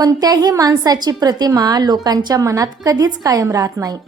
कोणत्याही माणसाची प्रतिमा लोकांच्या मनात कधीच कायम राहत नाही.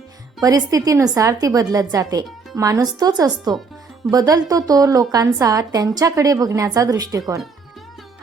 परिस्थितीनुसार ती बदलत जाते. माणूस तोच असतो. बदलतो तो लोकांचा त्यांच्याकडे बघण्याचा दृष्टिकोन.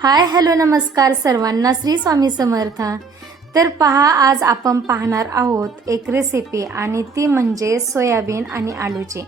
हाय हॅलो नमस्कार सर्वांना श्री स्वामी समर्थ. तर पहा आज आपण पाहणार आहोत एक रेसिपी आणि ती म्हणजे सोयाबीन आणि आलूची.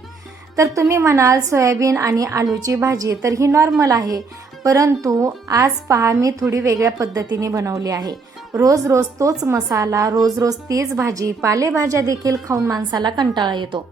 तर तुम्ही म्हणाल सोयाबीन आणि आलूची भाजी तर ही नॉर्मल आहे. परंतु आज पहा मी थोडी वेगळ्या पद्धतीने बनवली आहे. रोज रोज तोच मसाला रोज रोज तीच भाजी पालेभाज्या देखील खाऊन माणसाला कंटाळा येतो.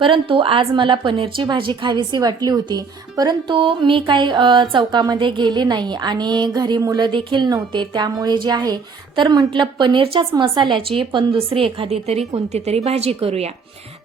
परंतु आज मला पनीरची भाजी खावीशी वाटली होती परंतु मी काही चौकामध्ये गेली नाही आणि घरी मुलं देखील नव्हते त्यामुळे जे आहे तर म्हटलं पनीरच्याच मसाल्याची पण दुसरी एखादी तरी कोणती तरी भाजी करूया.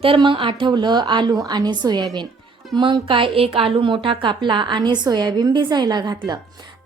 तर मग आठवलं आलू आणि सोयाबीन. मग काय एक आलू मोठा कापला आणि सोयाबीन भिजायला घातलं.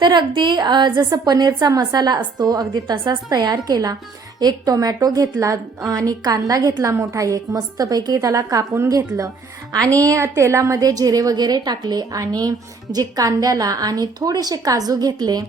तर अगदी जसं पनीरचा मसाला असतो अगदी तसाच तयार केला. एक टोमॅटो घेतला आणि कांदा घेतला मोठा एक मस्तपैकी त्याला कापून घेतलं. आणि तेलामध्ये जिरे वगैरे टाकले आणि जे कांद्याला आणि थोडेसे काजू घेतले.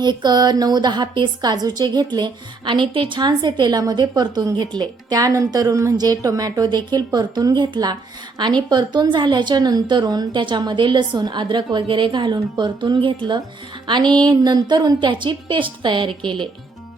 एक नऊ दहा पीस काजूचे घेतले आणि ते छानसे तेलामध्ये परतून घेतले. त्यानंतरून म्हणजे टोमॅटो देखील परतून घेतला आणि परतून झाल्याच्या नंतरून त्याच्यामध्ये लसूण अद्रक वगैरे घालून परतून घेतलं आणि नंतरून त्याची पेस्ट तयार केली.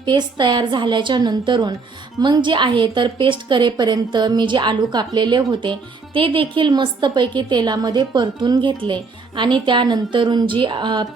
पेस्ट तयार झाल्याच्या नंतरून मग जे आहे तर पेस्ट करेपर्यंत मी जे आलू कापलेले होते ते देखील मस्तपैकी तेलामध्ये परतून घेतले. आणि त्यानंतरून जी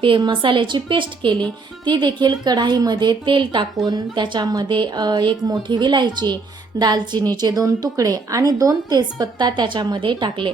पे मसाल्याची पेस्ट केली ती देखील कढाईमध्ये तेल टाकून त्याच्यामध्ये एक मोठी विलायची दालचिनीचे दोन तुकडे आणि दोन तेजपत्ता त्याच्यामध्ये टाकले.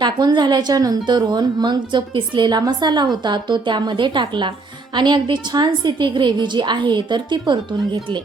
टाकून झाल्याच्या नंतरून मग जो पिसलेला मसाला होता तो त्यामध्ये टाकला. आणि अगदी छानशी ती ग्रेव्ही जी आहे तर ती परतून घेतली.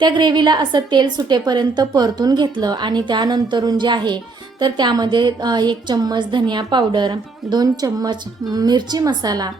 त्या ग्रेव्हीला असं तेल सुटेपर्यंत परतून घेतलं आणि त्यानंतरून जे आहे तर त्यामध्ये एक चम्मच धनिया पावडर दोन चम्मच मिरची मसाला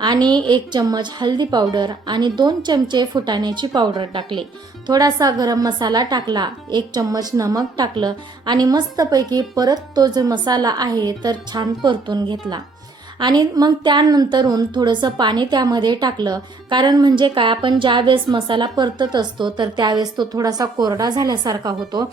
आणि एक चम्मच हल्दी पावडर आणि दोन चमचे फुटाण्याची पावडर टाकली. थोडासा गरम मसाला टाकला एक चम्मच नमक टाकलं आणि मस्तपैकी परत तो जो मसाला आहे तर छान परतून घेतला. आणि मग त्यानंतरून थोडंसं पाणी त्यामध्ये टाकलं. कारण म्हणजे काय आपण ज्यावेळेस मसाला परतत असतो तर त्यावेळेस तो थोडासा कोरडा झाल्यासारखा होतो.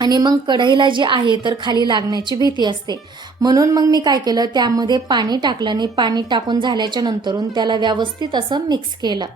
आणि मग कढईला जी आहे तर खाली लागण्याची भीती असते. म्हणून मग मी काय केलं त्यामध्ये पाणी टाकलं आणि पाणी टाकून झाल्याच्या नंतरून त्याला व्यवस्थित असं मिक्स केलं.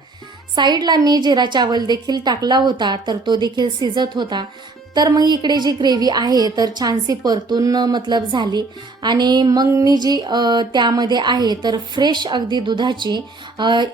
साईडला मी जिरा चावल देखील टाकला होता तर तो देखील शिजत होता. तर मग इकडे जी ग्रेव्ही आहे तर छानशी परतून मतलब झाली. आणि मग मी जी त्यामध्ये आहे तर फ्रेश अगदी दुधाची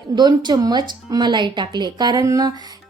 दोन चम्मच मलाई टाकले. कारण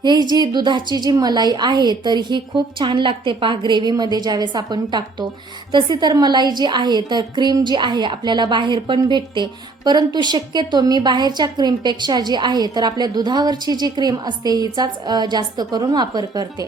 ही जी दुधाची जी मलाई आहे तर ही खूप छान लागते पहा ग्रेव्हीमध्ये ज्यावेळेस आपण टाकतो. तशी तर मलाई जी आहे तर क्रीम जी आहे आपल्याला बाहेर पण भेटते. परंतु शक्यतो मी बाहेरच्या क्रीमपेक्षा जी आहे तर आपल्या दुधावरची जी क्रीम असते हिचाच जास्त करून वापर करते.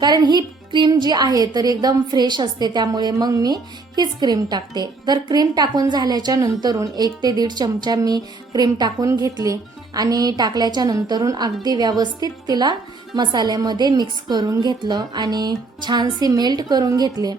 कारण ही क्रीम जी आहे तर एकदम फ्रेश असते त्यामुळे मग मी हीच क्रीम टाकते. तर क्रीम टाकून झाल्याच्या नंतरून एक ते दीड चमचा मी क्रीम टाकून घेतली. आणि टाकल्याच्या नंतरून अगदी व्यवस्थित तिला मसाल्यामध्ये मिक्स करून घेतलं आणि छानशी मेल्ट करून घेतले.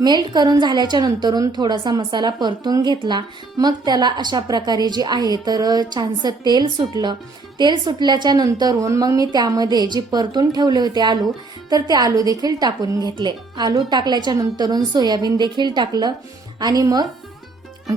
मेल्ट करून झाल्याच्या नंतरून थोडासा मसाला परतून घेतला. मग त्याला अशा प्रकारे जी आहे तर छानसं तेल सुटलं. तेल सुटल्याच्या नंतरून मग मी त्यामध्ये जी परतून ठेवले होते आलू तर ते आलू देखील टाकून घेतले. आलू टाकल्याच्या नंतरून सोयाबीन देखील टाकलं आणि मग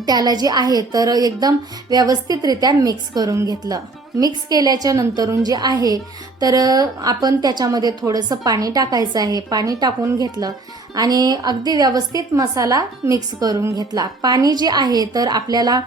त्याला जे आहे तर एकदम व्यवस्थितरित्या मिक्स करून घेतलं. मिक्स केल्याच्या नंतरून जे आहे तर आपण त्याच्यामध्ये थोडंसं पाणी टाकायचं आहे. पाणी टाकून घेतलं. आणि अगदी व्यवस्थित मसाला मिक्स करून घेतला. पाणी जे आहे तर आपल्याला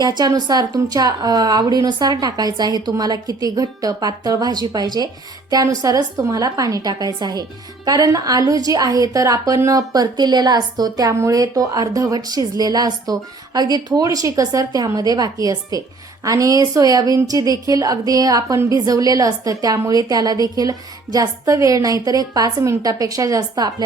याच्यानुसार तुमच्या आवडीनुसार टाकायचं आहे. तुम्हाला किती घट्ट पातळ भाजी पाहिजे त्यानुसारच तुम्हाला पाणी टाकायचं आहे. कारण आलू जी आहे तर आपण परतिलेला असतो त्यामुळे तो अर्धवट शिजलेला असतो. अगदी थोडीशी कसर त्यामध्ये बाकी असते. आणि सोयाबीनची देखील अगदी आपण भिजवलेलं असतं त्यामुळे त्याला देखील जास्त वेळ नाही तर एक पाच मिनिटापेक्षा जास्त आपल्या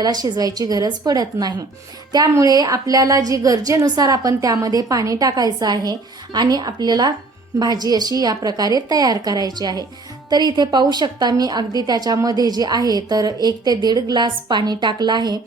आपल्याला शिजवायची गरज पडत नाही. त्यामुळे आपल्याला जी गरजेनुसार आपण त्यामध्ये पाणी टाकायचं आहे आणि आपल्याला भाजी अशी या प्रकारे तयार करायची आहे. तर इथे पाहू शकता मी अगदी त्याच्यामध्ये जे आहे तर एक ते दीड ग्लास पाणी टाकलं आहे.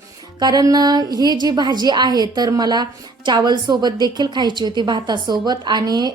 कारण ही जी भाजी आहे तर मला चावलसोबत देखील खायची होती भातासोबत आणि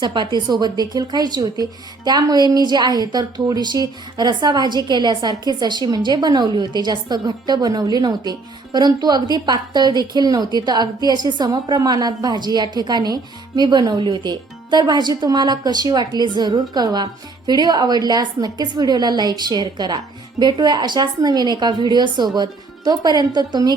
चपातीसोबत देखील खायची होती. त्यामुळे मी जे आहे तर थोडीशी रसाभाजी केल्यासारखीच अशी म्हणजे बनवली होती. जास्त घट्ट बनवली नव्हती. परंतु अगदी पातळ देखील नव्हती. तर अगदी अशी समप्रमाणात भाजी या ठिकाणी मी बनवली होती. तर भाजी तुम्हाला कशी वाटली जरूर कळवा. व्हिडिओ आवडल्यास नक्कीच व्हिडिओला लाईक शेअर करा. भेटूया अशाच नवीन एका व्हिडिओसोबत. तोपर्यंत तुम्ही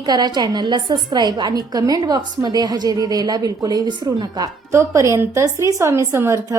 करा चॅनलला सबस्क्राईब आणि कमेंट बॉक्समध्ये हजेरी द्यायला बिलकुलही विसरू नका. तोपर्यंत श्री स्वामी समर्थ.